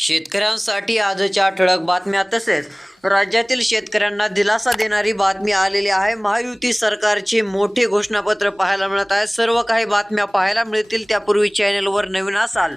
शेतकऱ्यांसाठी आजच्या ठळक बातम्या तसेच राज्यातील शेतकऱ्यांना दिलासा देणारी बातमी आलेली आहे. महायुती सरकारची मोठी घोषणापत्र पाहायला मिळत आहे. सर्व काही बातम्या पाहायला मिळतील त्यापूर्वी चॅनलवर नवीन असाल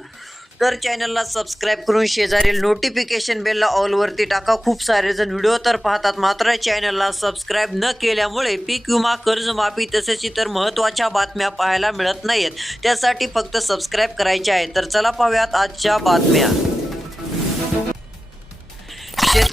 तर चॅनलला सबस्क्राईब करून शेजारील नोटिफिकेशन बेलला ऑलवरती टाका. खूप सारे जण व्हिडिओ तर पाहतात मात्र चॅनलला सबस्क्राईब न केल्यामुळे पीक विमा कर्जमाफी तसेच इतर महत्त्वाच्या बातम्या पाहायला मिळत नाहीत त्यासाठी फक्त सबस्क्राईब करायच्या आहे. तर चला पाहूयात आजच्या बातम्या.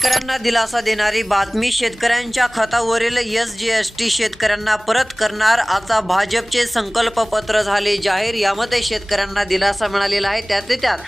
शेतकऱ्यांना दिलासा देणारी बातमी शेतकऱ्यांच्या खतावरील एस जी एस टी शेतकऱ्यांना परत करणार. आता भाजपचे संकल्पपत्र झाले जाहीर. यामध्ये शेतकऱ्यांना दिलासा मिळालेला आहे. त्यातले त्यात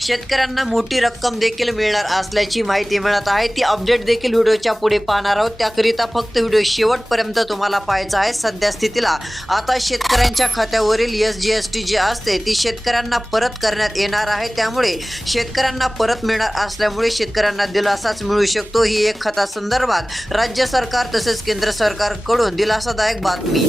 शेतकऱ्यांना मोठी रक्कम देखील मिळणार असल्याची माहिती मिळत आहे. ती अपडेट देखील व्हिडिओच्या पुढे पाहणार आहोत. त्याकरिता फक्त व्हिडिओ शेवटपर्यंत तुम्हाला पाहायचा आहे. सध्या स्थितीला आता शेतकऱ्यांच्या खात्यावरील S G S T G असते ती शेतकऱ्यांना परत करण्यात येणार आहे. त्यामुळे शेतकऱ्यांना परत मिळणार असल्यामुळे शेतकऱ्यांना दिलासाच मिळू शकतो ही एक खतासंदर्भात राज्य सरकार तसेच केंद्र सरकारकडून दिलासादायक बातमी.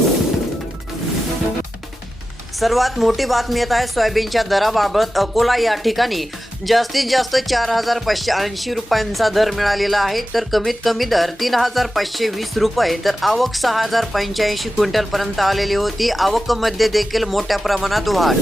सर्वात मोठी बातमी येत आहे सोयाबीनच्या दराबाबत अकोला या ठिकाणी जास्तीत जास्त चार हजार पाचशे ऐंशी रुपयांचा दर मिळालेला आहे तर कमीत कमी दर तीन हजार पाचशे वीस रुपये तर आवक सहा हजार पंच्याऐंशी क्विंटलपर्यंत आलेली होती. आवकमध्ये देखील मोठ्या प्रमाणात वाढ.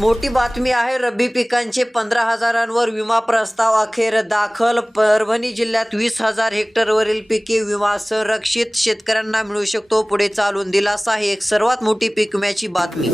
मोठी बातमी आहे रब्बी पिकांचे पंधरा हजारांवर विमा प्रस्ताव अखेर दाखल. परभणी जिल्ह्यात वीस हजार हेक्टरवरील पिके विमा संरक्षित शेतकऱ्यांना मिळू शकतो. पुढे चालून दिलासा ही एक सर्वात मोठी पीक विम्याची बातमी.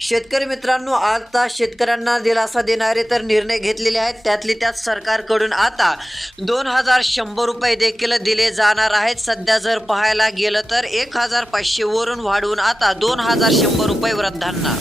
शेतकरी मित्रांनो आता शेतकऱ्यांना दिलासा देणारे तर निर्णय घेतलेले आहेत. त्यातले त्यात सरकारकडून आता दोन हजार शंभर रुपये देखील दिले जाणार आहेत. सध्या जर पाहायला गेलं तर एक हजार पाचशे वरून वाढवून आता दोन हजार शंभर रुपये वृद्धांना.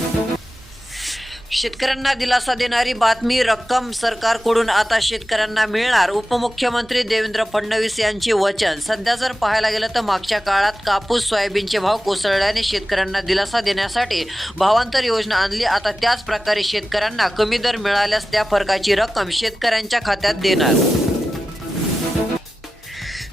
शेतकऱ्यांना दिलासा देणारी बातमी रक्कम सरकारकडून आता शेतकऱ्यांना मिळणार. उपमुख्यमंत्री देवेंद्र फडणवीस यांचे वचन. सध्या जर पाहायला गेलं तर मागच्या काळात कापूस सोयाबीनचे भाव कोसळल्याने शेतकऱ्यांना दिलासा देण्यासाठी भावांतर योजना आणली. आता त्याच प्रकारे शेतकऱ्यांना कमी दर मिळाल्यास त्या फरकाची रक्कम शेतकऱ्यांच्या खात्यात देणार.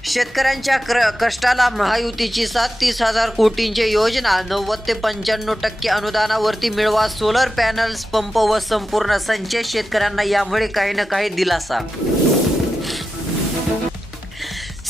शेतकऱ्यांच्या क्र कष्टाला महायुतीची सात तीस हजार कोटींची योजना नव्वद ते पंच्याण्णव टक्के अनुदानावरती मिळवा सोलर पॅनल्स पंप व संपूर्ण संचय शेतकऱ्यांना यामुळे काही ना काही दिलासा.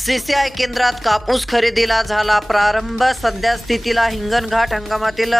सीसीआय केंद्रात कापूस खरेदीला झाला प्रारंभ. सध्या स्थितीला हिंगणघाट हंगामातील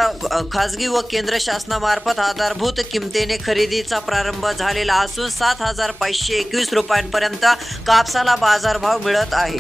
खाजगी व केंद्र शासनामार्फत आधारभूत किमतीने खरेदीचा प्रारंभ झालेला असून सात हजार पाचशे एकवीस रुपयांपर्यंत कापसाला बाजारभाव मिळत आहे.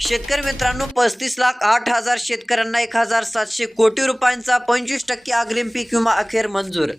शेतकरी मित्रांनो पस्तीस लाख आठ हजार शेतकऱ्यांना एक हजार सातशे कोटी रुपयांचा पंचवीस टक्के अग्रिम पीक विमा अखेर मंजूर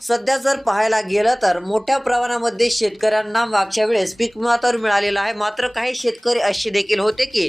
सध्या जर पाहायला गेलं तर मोठ्या प्रमाणामध्ये शेतकऱ्यांना मागच्या वेळेस पीक विमा तर मिळालेला आहे. मात्र काही शेतकरी असे देखील होते की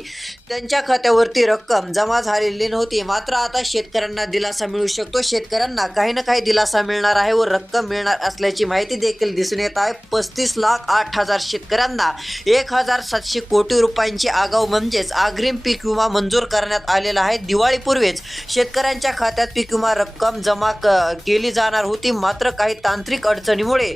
त्यांच्या खात्यावरती रक्कम जमा झालेली नव्हती. मात्र आता शेतकऱ्यांना दिलासा मिळू शकतो. शेतकऱ्यांना काही ना काही दिलासा मिळणार आहे व रक्कम मिळणार असल्याची माहिती देखील दिसून येत आहे. पस्तीस लाख आठ हजार शेतकऱ्यांना एक हजार सातशे कोटी रुपयांची आगाऊ म्हणजेच अग्रिम पीक विमा मंजूर करण्यात आलेला आहे. दिवाळीपूर्वीच शेतकऱ्यांच्या खात्यात पीक विमा रक्कम जमा क केली जाणार होती. मात्र मात्र काही तांत्रिक अडचणीमुळे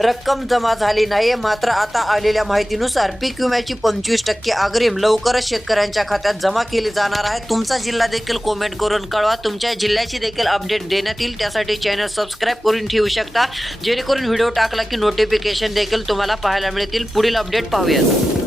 रक्कम जमा झाली नाही मात्र आता आलेल्या माहितीनुसार पीक विम्याची पंचवीस टक्के अग्रिम लवकरच शेतकऱ्यांच्या खात्यात जमा केली जाणार आहे. तुमचा जिल्हा देखील कमेंट करून कळवा. तुमच्या जिल्ह्याची देखील अपडेट देण्यात येईल. त्यासाठी चॅनल सबस्क्राईब करून ठेवू शकता. जेणेकरून व्हिडिओ टाकला की नोटिफिकेशन देखील तुम्हाला पाहायला मिळतील. पुढील अपडेट पाहूयात.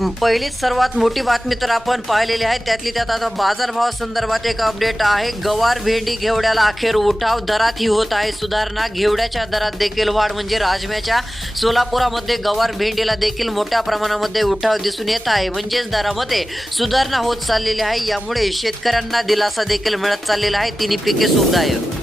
पहिलीच सर्वात मोठी बातमी तर आपण पाहिलेली आहे. त्यातली त्यात आता बाजारभाव संदर्भात एक अपडेट आहे. गवार भेंडी घेवड्याला अखेर उठाव. दरात ही होत आहे सुधारणा. घेवड्याच्या दरात देखील वाढ म्हणजे राजम्याच्या सोलापुरामध्ये गवार भेंडीला देखील मोठ्या प्रमाणामध्ये उठाव दिसून येत आहे. म्हणजेच दरामध्ये सुधारणा होत चाललेली आहे. यामुळे शेतकऱ्यांना दिलासा देखील मिळत चाललेला आहे. तिन्ही पिके सुखदायक.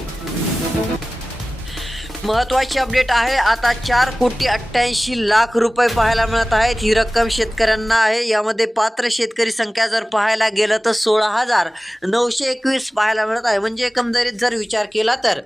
महत्वाची अपडेट आहे. आता चार कोटी अठ्ठ्याऐंशी लाख रुपये पाहायला मिळत आहेत. ही रक्कम शेतकऱ्यांना आहे. यामध्ये पात्र शेतकरी संख्या जर पाहायला गेलं तर सोळा हजार नऊशे एकवीस पाहायला मिळत आहे. म्हणजे एकंदरीत जर विचार केला तर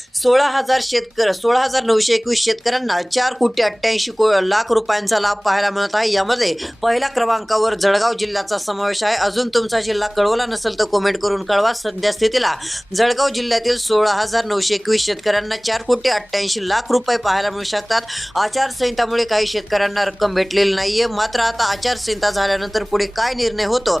सोळा हजार शेतकर सोळा हजार नऊशे एकवीस शेतकऱ्यांना चार कोटी अठ्ठ्याऐंशी को लाख रुपयांचा लाभ पाहायला मिळत आहे. यामध्ये पहिल्या क्रमांकावर जळगाव जिल्ह्याचा समावेश आहे. अजून तुमचा जिल्हा कळवला नसेल तर कमेंट करून कळवा. सध्या स्थितीला जळगाव जिल्ह्यातील सोळा हजार नऊशे एकवीस शेतकऱ्यांना चार कोटी अठ्ठ्याऐंशी लाख रुपये पाहायला मिळू शकतात. आचारसंहितामुळे काही शेतकऱ्यांना रक्कम भेटलेली नाहीये. मात्र आता आचारसंहिता झाल्यानंतर पुढे काय निर्णय होतो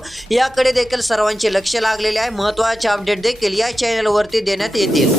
याकडे देखील सर्वांचे लक्ष लागलेले आहे. महत्त्वाचे अपडेट देखील या चॅनलवरती देण्यात येतील.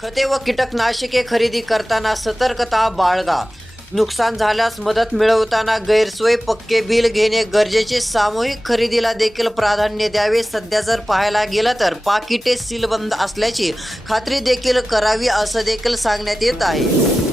खते व कीटकनाशके खरेदी करताना सतर्कता बाळगा. नुकसान झाल्यास मदत मिळवताना गैरसोय पक्के बिल घेणे गरजेचे सामूहिक खरेदीला देखील प्राधान्य द्यावे. सध्या जर पाहायला गेलं तर पाकिटे सीलबंद असल्याची खात्री देखील करावी असं देखील सांगण्यात येत आहे.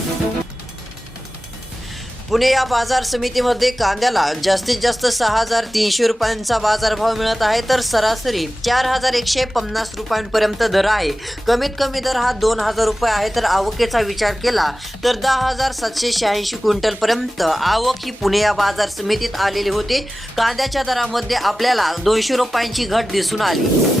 पुणे या बाजार समितीमध्ये कांद्याला जास्तीत जास्त सहा हजार तीनशे रुपयांचा बाजारभाव मिळत आहे तर सरासरी चार हजार एकशे पन्नास रुपयांपर्यंत दर आहे. कमीत कमी दर हा दोन हजार रुपये आहे तर आवकेचा विचार केला तर दहा हजार सातशे शहाऐंशी क्विंटलपर्यंत आवक ही पुणे या बाजार समितीत आलेली होती. कांद्याच्या दरामध्ये आपल्याला दोनशे रुपयांची घट दिसून आली.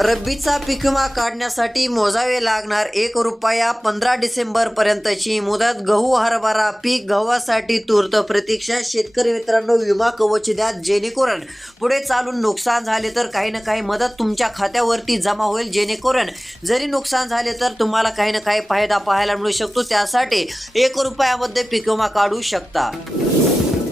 रब्बीचा पीक विमा काढण्यासाठी मोजावे लागणार एक रुपया पंधरा डिसेंबर पर्यंतची मुदत. गहू हरभरा पीक गव्हासाठी तूर्त प्रतीक्षा. शेतकरी मित्रांनो विमा कवच द्या जेणेकरून पुढे चालून नुकसान झाले तर काही ना काही मदत तुमच्या खात्यावरती जमा होईल. जेणेकरून जरी नुकसान झाले तर तुम्हाला काही ना काही फायदा पाहायला मिळू शकतो. त्यासाठी एक रुपयामध्ये पीक विमा काढू शकता.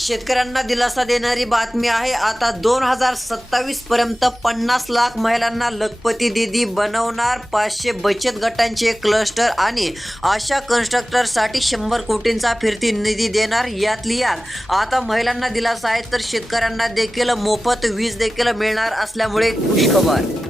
शेतकऱ्यांना दिलासा देणारी बातमी आहे. आता दोन हजार सत्तावीस पर्यंत पन्नास लाख महिलांना लखपती दिदी बनवणार. पाचशे बचत गटांचे क्लस्टर आणि अशा कन्स्ट्रक्टरसाठी शंभर कोटींचा फिरती निधी देणार यातली यात आता महिलांना दिलासा आहे तर शेतकऱ्यांना देखील मोफत वीज देखील मिळणार असल्यामुळे खुशखबर.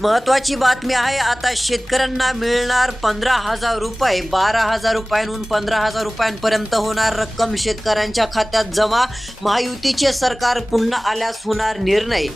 महत्वाची बातमी आहे आता शेतकऱ्यांना मिळणार पंधरा हजार रुपये. बारा हजार रुपयांहून पंधरा हजार रुपयांपर्यंत होणार रक्कम शेतकऱ्यांच्या खात्यात जमा. महायुतीचे सरकार पुन्हा आल्यास होणार निर्णय.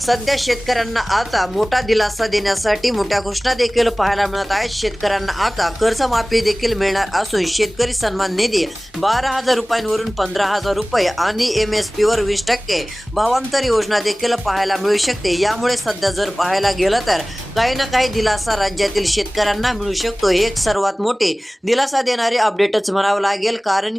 सध्या शेतकऱ्यांना आता मोठा दिलासा देण्यासाठी मोठ्या घोषणा देखील पाहायला मिळत आहेत. शेतकऱ्यांना आता कर्जमाफी देखील मिळणार असून शेतकरी सन्मान निधी बारा हजार रुपयांवरून पंधरा हजार रुपये आणि एम एस पीवर वीस टक्के भावांतर योजना देखील पाहायला मिळू शकते. यामुळे सध्या जर पाहायला गेलं तर काही ना काही दिलासा राज्यातील शेतकऱ्यांना मिळू शकतो. हे एक सर्वात मोठे दिलासा देणारे अपडेटच म्हणावं लागेल. कारण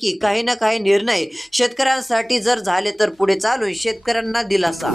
की काही ना काही निर्णय शेतकऱ्यांसाठी जर झाले तर पुढे चालून शेतकऱ्यांना दिलासा.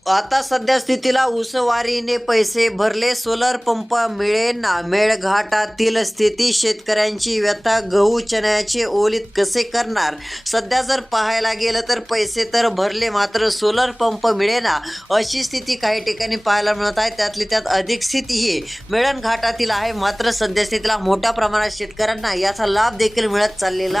आता सध्या स्थितीला उसवारीने पैसे भरले सोलर पंप मिळेना. मेळघाटातील स्थिती शेतकऱ्यांची व्यथा गहू चण्याचे ओलीत कसे करणार? सध्या जर पाहायला गेलं तर पैसे तर भरले मात्र सोलर पंप मिळेना. अशी स्थिती काही ठिकाणी पाहायला मिळत आहे. त्यातली त्यात अधिक स्थिती ही मेळण घाटातील आहे. मात्र सध्या स्थितीला मोठ्या प्रमाणात शेतकऱ्यांना याचा लाभ देखील मिळत चाललेला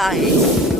आहे.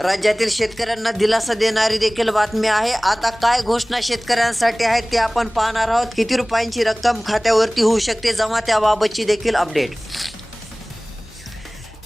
राज्यातील शेतकऱ्यांना दिलासा देणारी देखील बातमी आहे. आता काय घोषणा शेतकऱ्यांसाठी आहेत ते आपण पाहणार आहोत. किती रुपयांची रक्कम खात्यावरती होऊ शकते? जमा त्याबाबतची देखील अपडेट.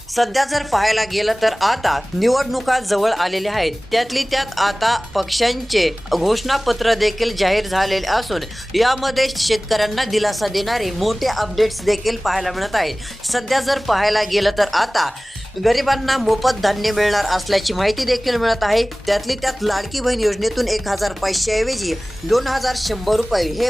सध्या जर पाहायला गेलं तर आता निवडणुका जवळ आलेल्या आहेत. त्यातली त्यात आता पक्षांचे घोषणापत्र देखील जाहीर झालेले असून यामध्ये शेतकऱ्यांना दिलासा देणारे मोठे अपडेट्स देखील पाहायला मिळत आहेत. सध्या जर पाहायला गेलं तर आता गरिबांना मोफत धान्य मिळणार असल्याची माहिती देखील मिळत आहे. त्यातली त्यात लाडकी बहीण योजनेतून एक हजार पाचशेऐवजी दोन हजार शंभर रुपये हे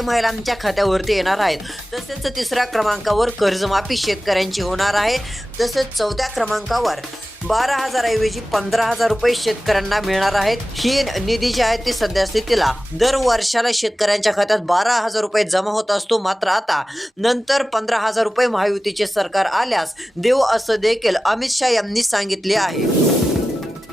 महिलांच्या खात्यावरती येणार आहेत. तसेच तिसऱ्या क्रमांकावर कर्जमाफी शेतकऱ्यांची होणार आहे. तसेच चौथ्या क्रमांकावर बारा हजारऐवजी पंधरा हजार रुपये शेतकऱ्यांना मिळणार आहेत. ही निधी जी आहे ती सध्या स्थितीला दर वर्षाला शेतकऱ्यांच्या खात्यात बारा हजार रुपये जमा होत असतो. मात्र आता नंतर पंधरा हजार रुपये महायुतीचे सरकार आल्यास देऊ असं देखील अमित शहा यांनी सांगितले आहे.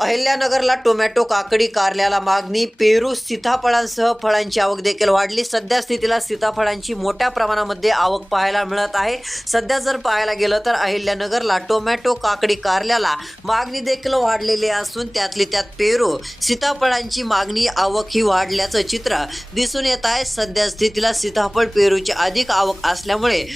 अहिल्यानगरला टोमॅटो काकडी कारल्याला मागणी पेरू सीताफळांसह फळांची आवक देखील वाढली. सध्या स्थितीला सीताफळांची मोठ्या प्रमाणामध्ये आवक पाहायला मिळत आहे. सध्या जर पाहायला गेलं तर अहिल्यानगरला टोमॅटो काकडी कारल्याला मागणी देखील वाढलेली असून त्यातली त्यात पेरू सीताफळांची मागणी आवक ही वाढल्याचं चित्र दिसून येत आहे. सध्या स्थितीला सीताफळ पेरूची अधिक आवक असल्यामुळे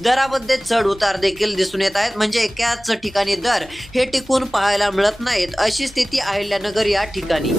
दरामध्ये चढ उतार देखील दिसून येत आहेत. म्हणजे एकाच ठिकाणी दर हे टिकून पाहायला मिळत नाहीत. अशी स्थिती अहिल्यानगर या ठिकाणी.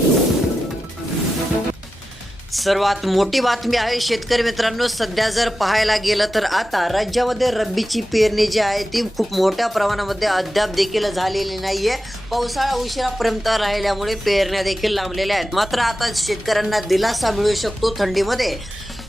सर्वात मोठी बातमी आहे शेतकरी मित्रांनो सध्या जर पाहायला गेलं तर आता राज्यामध्ये रब्बीची पेरणी जी आहे ती खूप मोठ्या प्रमाणामध्ये अद्याप देखील झालेली नाहीये. पावसाळा उशिरापर्यंत राहिल्यामुळे पेरण्या देखील लांबलेल्या आहेत. मात्र आता शेतकऱ्यांना दिलासा मिळू शकतो थंडीमध्ये.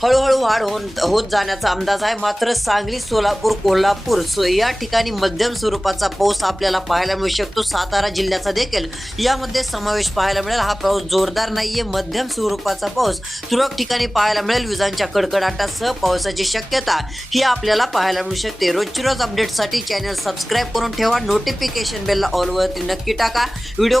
हळूहळू वाढ होऊन होत जाण्याचा अंदाज आहे. मात्र सांगली सोलापूर कोल्हापूर सो या ठिकाणी मध्यम स्वरूपाचा पाऊस आपल्याला पाहायला मिळू शकतो. सातारा जिल्ह्याचा देखील यामध्ये समावेश पाहायला मिळेल. हा पाऊस जोरदार नाहीये. मध्यम स्वरूपाचा पाऊस तुरळक ठिकाणी पाहायला मिळेल. विजांच्या कडकडाटासह पावसाची शक्यता ही आपल्याला पाहायला मिळू शकते. रोजची रोज अपडेटसाठी चॅनल सबस्क्राईब करून ठेवा. नोटिफिकेशन बेलला ऑलवरती नक्की टाका. व्हिडिओ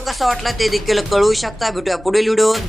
कसा वाटला ते देखील कळवू शकता. भेटूया पुढील व्हिडिओ